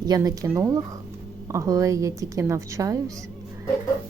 Я не кінолог, але я тільки навчаюсь.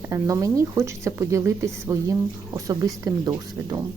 Але мені хочеться поділитись своїм особистим досвідом.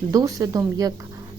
Досвідом, як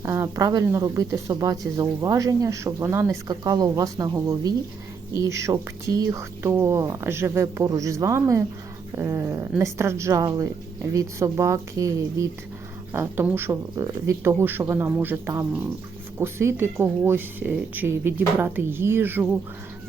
е, правильно робити собаці зауваження, щоб вона не скакала у вас на голові, і щоб ті, хто живе поруч з вами, е, не страждали від собаки, від, е, тому що, від того, що вона може там вкусити когось е, чи відібрати їжу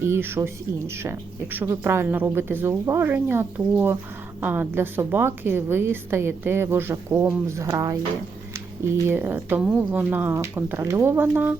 і щось інше. Якщо ви правильно робите зауваження, то для собаки ви стаєте вожаком зграї. І е, тому вона контрольована,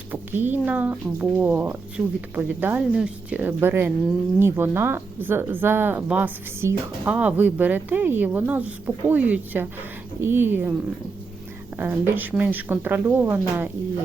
спокійна, бо цю відповідальність е, бере не вона за, вас всіх, а ви берете і вона заспокоюється і більш-менш контрольована і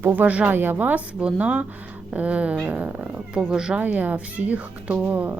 поважає вас, вона е, поважає всіх, хто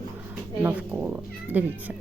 навколо. Дивіться,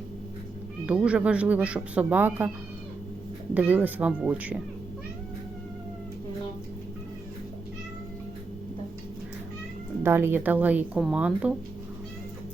дуже важливо, щоб собака дивилась вам в очі. Далі я дала їй команду.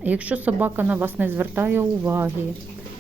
Якщо собака на вас не звертає уваги,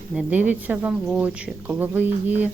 не дивиться вам в очі, коли ви її, е,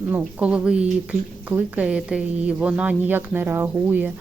ну, коли ви її кл- кликаєте і вона ніяк не реагує,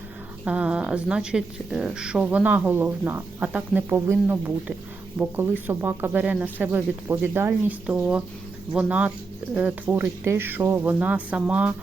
е, значить, е, що вона головна, а так не повинно бути. Бо коли собака бере на себе відповідальність, то вона е, творить те, що вона сама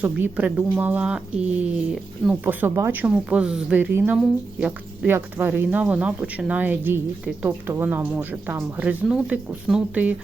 собі придумала і ну, по собачому, по звіриному, як, як тварина, вона починає діяти. Тобто вона може там гризнути, куснути,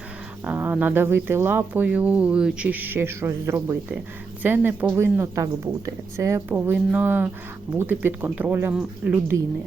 надавити лапою чи ще щось зробити. Це не повинно так бути. Це повинно бути під контролем людини.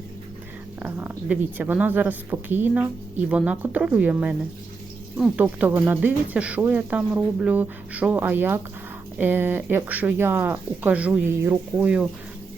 Дивіться, вона зараз спокійна і вона контролює мене. Ну, тобто вона дивиться, що я там роблю, що, а як. Е, якщо я укажу їй рукою,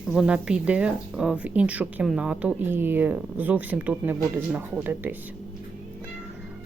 вона піде е, в іншу кімнату і зовсім тут не буде знаходитись.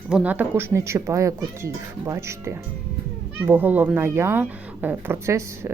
Вона також не чіпає котів, бачите? Бо головна я, е, процес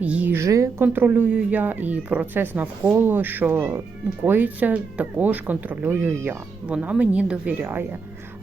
їжі контролюю я, і процес навколо, що коїться, також контролюю я. Вона мені довіряє.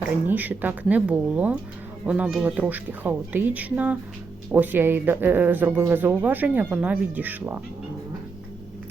Раніше так не було. Вона була трошки хаотична. Ось я їй е, зробила зауваження, вона відійшла.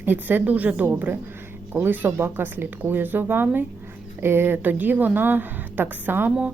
І це дуже добре. Коли собака слідкує за вами, е, тоді вона так само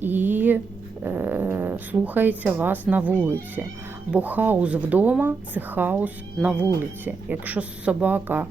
і е, слухається вас на вулиці. Бо хаос вдома це хаос на вулиці. Якщо собака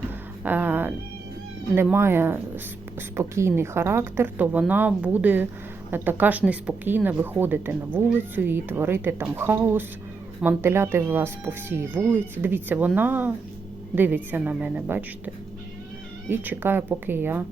не має спокійний характер, то вона буде така ж неспокійна виходити на вулицю і творити там хаос, мантеляти вас по всій вулиці. Дивіться, вона дивиться на мене, бачите? І чекає, поки я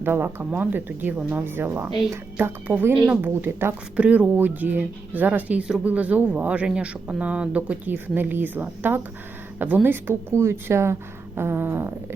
дала команди, тоді вона взяла. Ей, Так повинно Ей. бути, так в природі. Зараз їй зробили зауваження, щоб вона до котів не лізла. Так вони спілкуються е,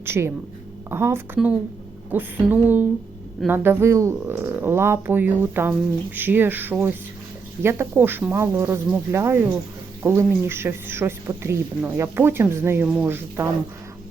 чим? Гавкнув, куснув, надавив е, лапою, там ще щось. Я також мало розмовляю, коли мені щось, щось потрібно. Я потім з нею можу там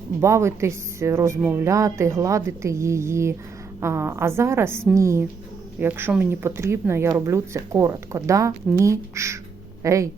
бавитись, розмовляти, гладити її. А, а зараз ні. Якщо мені потрібно, я роблю це коротко. Да, ні, ш. Ей.